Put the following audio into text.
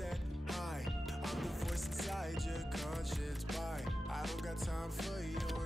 that high. I'm the voice inside your conscience. Bye. I don't got time for you.